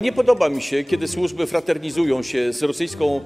Nie podoba mi się, kiedy służby fraternizują się z rosyjską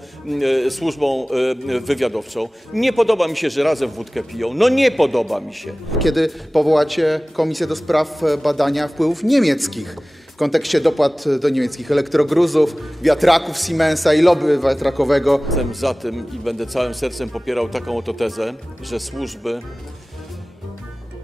e, służbą e, wywiadowczą. Nie podoba mi się, że razem wódkę piją. No nie podoba mi się. Kiedy powołacie komisję do spraw badania wpływów niemieckich w kontekście dopłat do niemieckich elektrogruzów, wiatraków Siemensa i lobby wiatrakowego. Jestem za tym i będę całym sercem popierał taką oto tezę, że służby,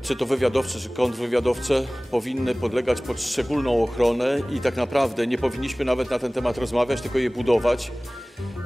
czy to wywiadowcze, czy kontrwywiadowcze, powinny podlegać pod szczególną ochronę i tak naprawdę nie powinniśmy nawet na ten temat rozmawiać, tylko je budować,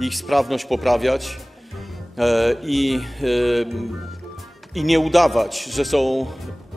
ich sprawność poprawiać e, i, e, i nie udawać, że są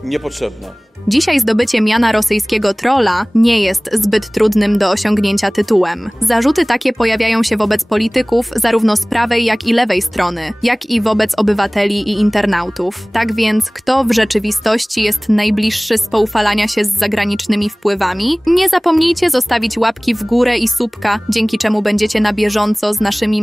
niepotrzebne. Dzisiaj zdobycie miana rosyjskiego trola nie jest zbyt trudnym do osiągnięcia tytułem. Zarzuty takie pojawiają się wobec polityków zarówno z prawej, jak i lewej strony, jak i wobec obywateli i internautów. Tak więc, kto w rzeczywistości jest najbliższy z poufalania się z zagranicznymi wpływami? Nie zapomnijcie zostawić łapki w górę i słupka, dzięki czemu będziecie na bieżąco z naszymi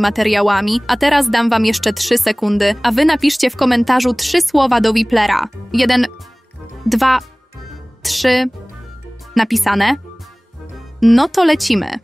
materiałami. A teraz dam wam jeszcze 3 sekundy, a wy napiszcie w komentarzu trzy słowa do Wiplera. Jeden, dwa, trzy napisane. No to lecimy.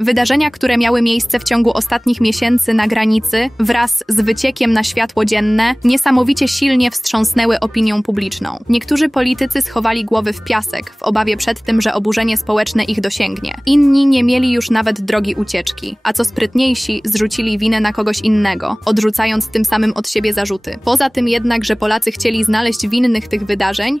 Wydarzenia, które miały miejsce w ciągu ostatnich miesięcy na granicy, wraz z wyciekiem na światło dzienne, niesamowicie silnie wstrząsnęły opinią publiczną. Niektórzy politycy schowali głowy w piasek, w obawie przed tym, że oburzenie społeczne ich dosięgnie. Inni nie mieli już nawet drogi ucieczki, a co sprytniejsi, zrzucili winę na kogoś innego, odrzucając tym samym od siebie zarzuty. Poza tym jednak, że Polacy chcieli znaleźć winnych tych wydarzeń,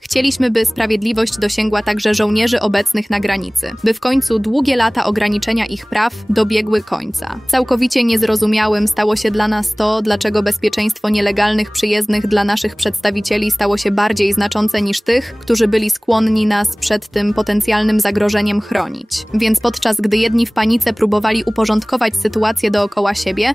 chcieliśmy, by sprawiedliwość dosięgła także żołnierzy obecnych na granicy, by w końcu długie lata ograniczenia ich praw dobiegły końca. Całkowicie niezrozumiałym stało się dla nas to, dlaczego bezpieczeństwo nielegalnych przyjezdnych dla naszych przedstawicieli stało się bardziej znaczące niż tych, którzy byli skłonni nas przed tym potencjalnym zagrożeniem chronić. Więc podczas gdy jedni w panice próbowali uporządkować sytuację dookoła siebie,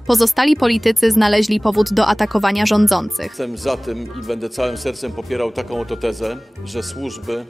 pozostali politycy znaleźli powód do atakowania rządzących. Jestem za tym i będę całym sercem popierał taką oto tezę, że służby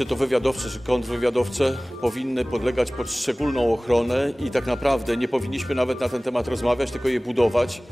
czy to wywiadowcze, czy kontrwywiadowcze, powinny podlegać pod szczególną ochronę i tak naprawdę nie powinniśmy nawet na ten temat rozmawiać, tylko je budować,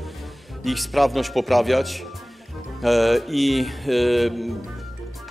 ich sprawność poprawiać e, i, e,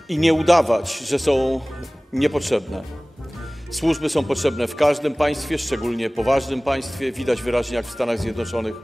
i nie udawać, że są niepotrzebne. Służby są potrzebne w każdym państwie, szczególnie poważnym państwie. Widać wyraźnie, jak w Stanach Zjednoczonych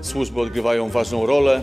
służby odgrywają ważną rolę.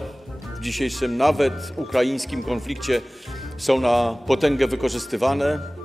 W dzisiejszym nawet ukraińskim konflikcie są na potęgę wykorzystywane.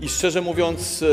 I szczerze mówiąc, e,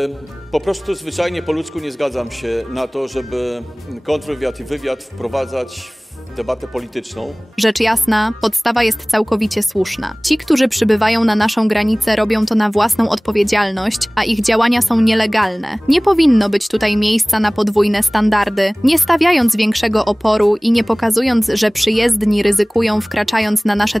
po prostu zwyczajnie po ludzku nie zgadzam się na to, żeby kontrwywiad i wywiad wprowadzać debatę polityczną. Rzecz jasna, podstawa jest całkowicie słuszna. Ci, którzy przybywają na naszą granicę, robią to na własną odpowiedzialność, a ich działania są nielegalne. Nie powinno być tutaj miejsca na podwójne standardy, nie stawiając większego oporu i nie pokazując, że przyjezdni ryzykują wkraczając na nasze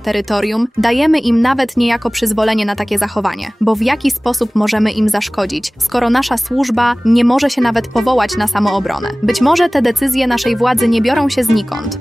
terytorium, dajemy im nawet niejako przyzwolenie na takie zachowanie. Bo w jaki sposób możemy im zaszkodzić, skoro nasza służba nie może się nawet powołać na samoobronę? Być może te decyzje naszej władzy nie biorą się znikąd.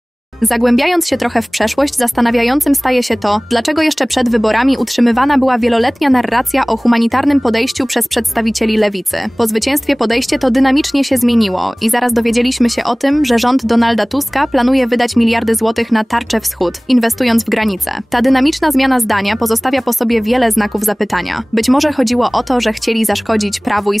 Zagłębiając się trochę w przeszłość, zastanawiającym staje się to, dlaczego jeszcze przed wyborami utrzymywana była wieloletnia narracja o humanitarnym podejściu przez przedstawicieli lewicy. Po zwycięstwie podejście to dynamicznie się zmieniło i zaraz dowiedzieliśmy się o tym, że rząd Donalda Tuska planuje wydać miliardy złotych na tarczę wschód, inwestując w granice. Ta dynamiczna zmiana zdania pozostawia po sobie wiele znaków zapytania. Być może chodziło o to, że chcieli zaszkodzić prawu i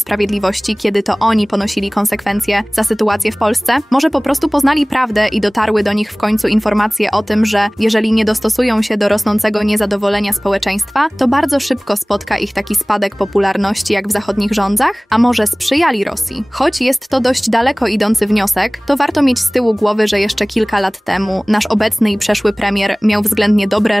sprawiedliwości, kiedy to oni ponosili konsekwencje za sytuację w Polsce? Może po prostu poznali prawdę i dotarły do nich w końcu końcu informacje o tym, że jeżeli nie dostosują się do rosnącego niezadowolenia społeczeństwa, to bardzo szybko spotka ich taki spadek popularności jak w zachodnich rządzach, a może sprzyjali Rosji. Choć jest to dość daleko idący wniosek, to warto mieć z tyłu głowy, że jeszcze kilka lat temu nasz obecny i przeszły premier miał względnie dobre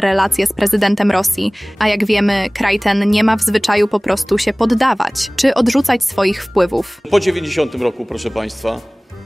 relacje z prezydentem Rosji, a jak wiemy, kraj ten nie ma w zwyczaju po prostu się poddawać czy odrzucać swoich wpływów. Po 90 roku, proszę Państwa,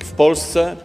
w Polsce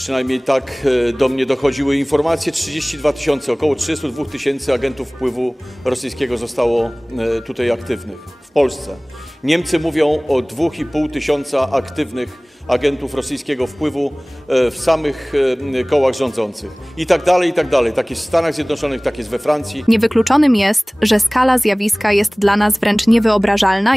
przynajmniej tak e, do mnie dochodziły informacje, 32 tysiące, około 32 tysięcy agentów wpływu rosyjskiego zostało e, tutaj aktywnych w Polsce. Niemcy mówią o 2,5 tysiąca aktywnych agentów rosyjskiego wpływu e, w samych e, kołach rządzących. I tak dalej, i tak dalej. Tak jest w Stanach Zjednoczonych, tak jest we Francji. Niewykluczonym jest, że skala zjawiska jest dla nas wręcz niewyobrażalna,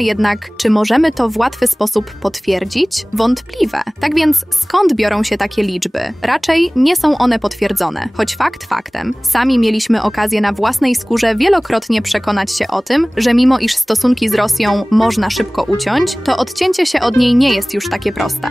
jednak czy możemy to w łatwy sposób potwierdzić? Wątpliwe. Tak więc skąd biorą się takie liczby? Raczej nie są one potwierdzone. Choć fakt faktem, sami mieliśmy okazję na własnej skórze wielokrotnie przekonać się o tym, że mimo iż stosunki z Rosją można szybko uciąć, to odcięcie się od niej nie jest już takie proste.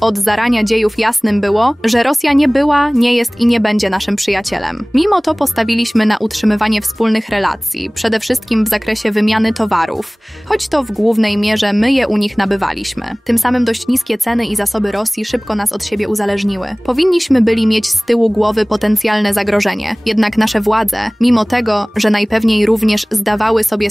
Od zarania dziejów jasnym było, że Rosja nie była, nie jest i nie będzie naszym przyjacielem. Mimo to postawiliśmy na utrzymywanie wspólnych relacji, przede wszystkim w zakresie wymiany towarów, choć to w głównej mierze my je u nich nabywaliśmy. Tym samym dość niskie ceny i zasoby Rosji szybko nas od siebie uzależniły. Powinniśmy byli mieć z tyłu głowy potencjalne zagrożenie, jednak nasze władze, mimo tego, że najpewniej również zdawały sobie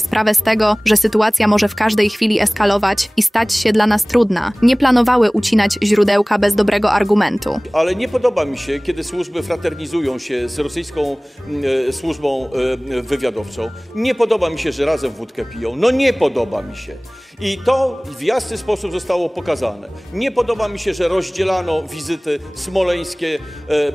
sprawę z tego, że sytuacja może w każdej chwili eskalować i stać się dla nas trudna, nie planowały ucinać źródełka bez dobrego argumentu. Ale nie podoba mi się, kiedy służby fraternizują się z rosyjską mm, e, służbą e, wywiadowczą. Nie podoba mi się, że razem wódkę piją. No nie podoba mi się. I to w jasny sposób zostało pokazane. Nie podoba mi się, że rozdzielano wizyty smoleńskie e,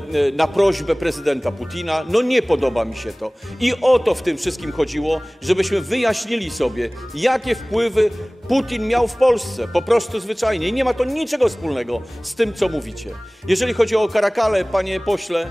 e, na prośbę prezydenta Putina. No nie podoba mi się to. I o to w tym wszystkim chodziło, żebyśmy wyjaśnili sobie, jakie wpływy Putin miał w Polsce. Po prostu zwyczajnie. I nie ma to niczego wspólnego z tym, co mówicie. Jeżeli chodzi o Karakale, panie pośle,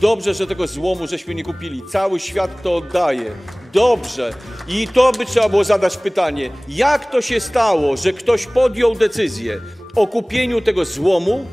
Dobrze, że tego złomu żeśmy nie kupili. Cały świat to oddaje. Dobrze. I to by trzeba było zadać pytanie, jak to się stało, że ktoś podjął decyzję o kupieniu tego złomu,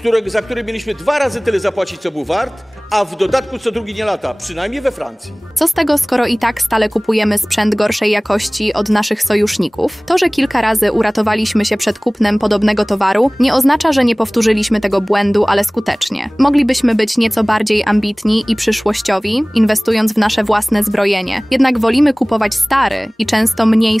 za który mieliśmy dwa razy tyle zapłacić, co był wart, a w dodatku co drugi nie lata, przynajmniej we Francji. Co z tego, skoro i tak stale kupujemy sprzęt gorszej jakości od naszych sojuszników? To, że kilka razy uratowaliśmy się przed kupnem podobnego towaru, nie oznacza, że nie powtórzyliśmy tego błędu, ale skutecznie. Moglibyśmy być nieco bardziej ambitni i przyszłościowi, inwestując w nasze własne zbrojenie. Jednak wolimy kupować stary i często mniej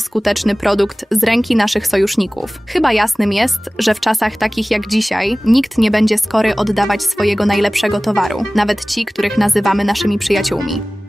skuteczny produkt z ręki naszych sojuszników. Chyba jasnym jest, że w czasach takich jak dzisiaj nikt nie będzie skory oddawać swojego najlepszego towaru, nawet ci, których nazywamy naszymi przyjaciółmi.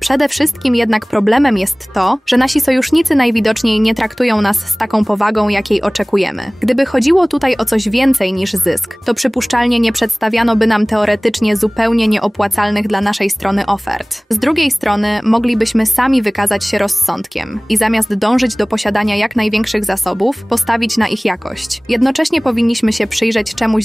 Przede wszystkim jednak problemem jest to, że nasi sojusznicy najwidoczniej nie traktują nas z taką powagą, jakiej oczekujemy. Gdyby chodziło tutaj o coś więcej niż zysk, to przypuszczalnie nie przedstawiano by nam teoretycznie zupełnie nieopłacalnych dla naszej strony ofert. Z drugiej strony moglibyśmy sami wykazać się rozsądkiem i zamiast dążyć do posiadania jak największych zasobów, postawić na ich jakość. Jednocześnie powinniśmy się przyjrzeć czemuś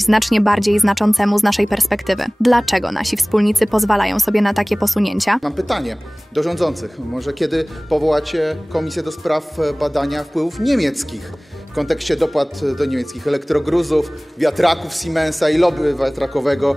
znacznie bardziej znaczącemu z naszej perspektywy. Dlaczego nasi wspólnicy pozwalają sobie na takie posunięcia? Mam pytanie do rządzących. Może kiedy powołacie komisję do spraw badania wpływów niemieckich w kontekście dopłat do niemieckich elektrogruzów, wiatraków Siemensa i lobby wiatrakowego,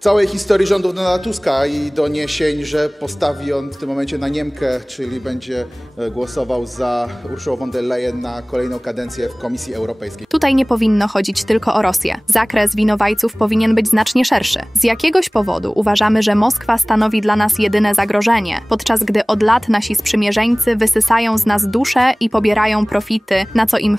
całej historii rządów Donalda Tuska i doniesień, że postawi on w tym momencie na Niemkę, czyli będzie e, głosował za Urszulą von der Leyen na kolejną kadencję w Komisji Europejskiej. Tutaj nie powinno chodzić tylko o Rosję. Zakres winowajców powinien być znacznie szerszy. Z jakiegoś powodu uważamy, że Moskwa stanowi dla nas jedyne zagrożenie, podczas gdy od lat nasi sprzymierzeńcy wysysają z nas dusze i pobierają profity, na co im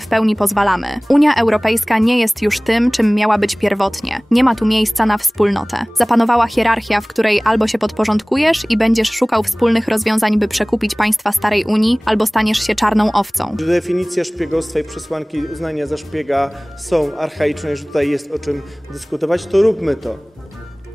w pełni pozwalamy. Unia Europejska nie jest już tym, czym miała być pierwotnie. Nie ma tu miejsca na wspólnotę. Zapanowała hierarchia, w której albo się podporządkujesz i będziesz szukał wspólnych rozwiązań, by przekupić państwa starej Unii, albo staniesz się czarną owcą. Definicja szpiegostwa i przesłanki uznania za szpiega są archaiczne, że tutaj jest o czym dyskutować, to róbmy to.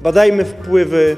Badajmy wpływy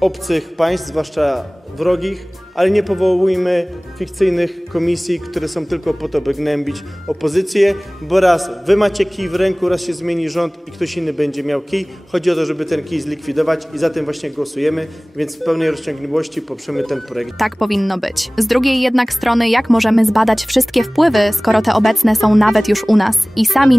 obcych państw, zwłaszcza wrogich, ale nie powołujmy fikcyjnych komisji, które są tylko po to, by gnębić opozycję, bo raz wy macie kij w ręku, raz się zmieni rząd i ktoś inny będzie miał kij. Chodzi o to, żeby ten kij zlikwidować i za tym właśnie głosujemy, więc w pełnej rozciągliwości poprzemy ten projekt. Tak powinno być. Z drugiej jednak strony, jak możemy zbadać wszystkie wpływy, skoro te obecne są nawet już u nas i sami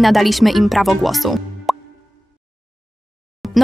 nadaliśmy im prawo głosu?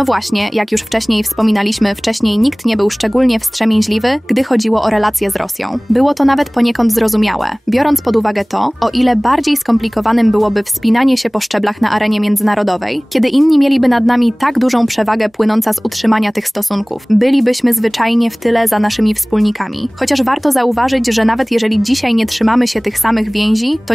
No właśnie, jak już wcześniej wspominaliśmy, wcześniej nikt nie był szczególnie wstrzemięźliwy, gdy chodziło o relacje z Rosją. Było to nawet poniekąd zrozumiałe, biorąc pod uwagę to, o ile bardziej skomplikowanym byłoby wspinanie się po szczeblach na arenie międzynarodowej, kiedy inni mieliby nad nami tak dużą przewagę płynąca z utrzymania tych stosunków. Bylibyśmy zwyczajnie w tyle za naszymi wspólnikami. Chociaż warto zauważyć, że nawet jeżeli dzisiaj nie trzymamy się tych samych więzi, to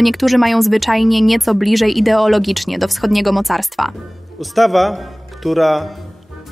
niektórzy mają zwyczajnie nieco bliżej ideologicznie do wschodniego mocarstwa. Ustawa, która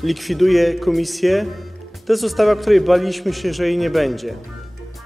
likwiduje komisję, to jest ustawa, której baliśmy się, że jej nie będzie.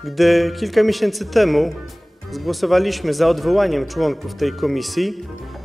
Gdy kilka miesięcy temu zgłosowaliśmy za odwołaniem członków tej komisji,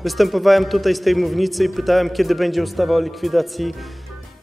występowałem tutaj z tej mównicy i pytałem, kiedy będzie ustawa o likwidacji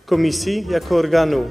komisji jako organu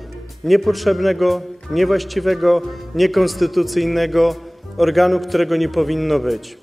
niepotrzebnego, niewłaściwego, niekonstytucyjnego, organu, którego nie powinno być.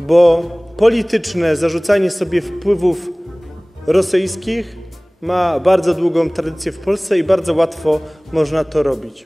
Bo polityczne zarzucanie sobie wpływów rosyjskich ma bardzo długą tradycję w Polsce i bardzo łatwo można to robić.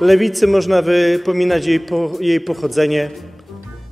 Lewicy można wypominać jej, po, jej pochodzenie,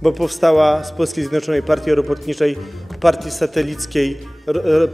bo powstała z Polskiej Zjednoczonej Partii Robotniczej, partii satelickiej,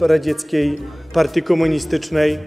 radzieckiej, partii komunistycznej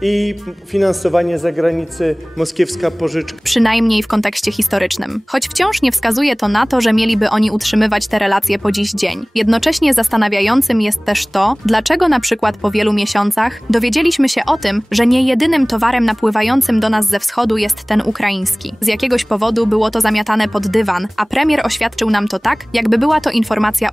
i finansowanie zagranicy, moskiewska pożyczka. przynajmniej w kontekście historycznym. Choć wciąż nie wskazuje to na to, że mieliby oni utrzymywać te relacje po dziś dzień. Jednocześnie zastanawiającym jest też to, dlaczego na przykład po wielu miesiącach dowiedzieliśmy się o tym, że nie jedynym towarem napływającym do nas ze wschodu jest ten ukraiński. Z jakiegoś powodu było to zamiatane pod dywan, a premier oświadczył nam to tak, jakby była to informacja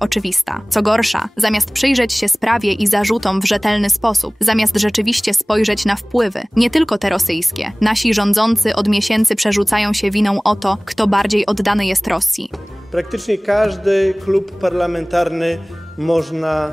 oczywista. Co gorsza, zamiast przyjrzeć się sprawie i zarzutom w rzetelny sposób, zamiast rzeczywiście spojrzeć na wpływy, nie tylko te rosyjskie, nasi rządzący od miesięcy przerzucają się winą o to, kto bardziej oddany jest Rosji. Praktycznie każdy klub parlamentarny można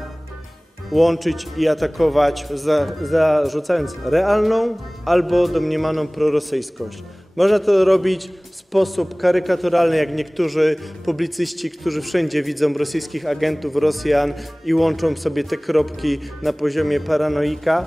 łączyć i atakować, za, zarzucając realną albo domniemaną prorosyjskość. Można to robić w sposób karykaturalny, jak niektórzy publicyści, którzy wszędzie widzą rosyjskich agentów, Rosjan i łączą sobie te kropki na poziomie paranoika.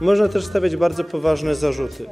Można też stawiać bardzo poważne zarzuty.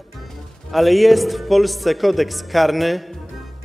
Ale jest w Polsce kodeks karny,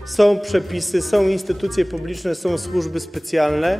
są przepisy, są instytucje publiczne, są służby specjalne,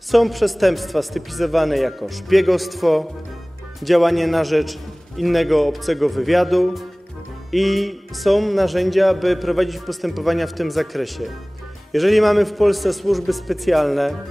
są przestępstwa stypizowane jako szpiegostwo, działanie na rzecz innego obcego wywiadu i są narzędzia, by prowadzić postępowania w tym zakresie. Jeżeli mamy w Polsce służby specjalne,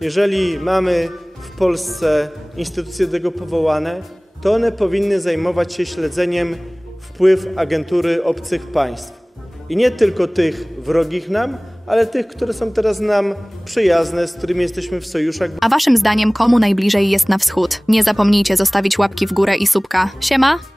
jeżeli mamy w Polsce instytucje do tego powołane, to one powinny zajmować się śledzeniem wpływ agentury obcych państw. I nie tylko tych wrogich nam, ale tych, które są teraz nam przyjazne, z którymi jesteśmy w sojuszach. A waszym zdaniem komu najbliżej jest na wschód? Nie zapomnijcie zostawić łapki w górę i subka. Siema!